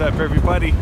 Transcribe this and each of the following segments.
everybody.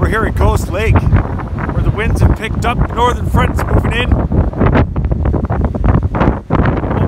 We're here at Ghost Lake, where the winds have picked up, northern front's moving in. On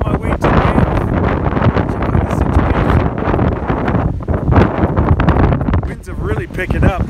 my way to Wales. Winds are really picking up.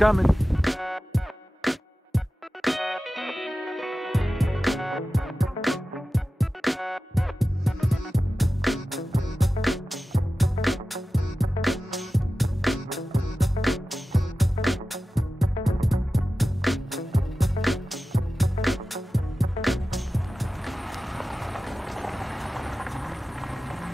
Coming.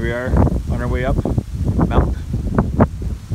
Here we are on our way up Mount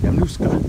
Yamnuska.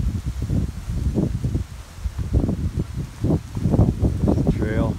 There's the trail.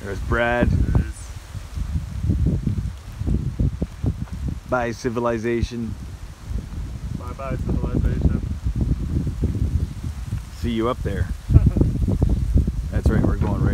There's Brad. Bye civilization. Bye bye civilization. See you up there. That's right, we're going right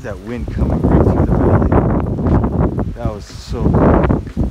hear that wind coming right through the valley. That was so cool.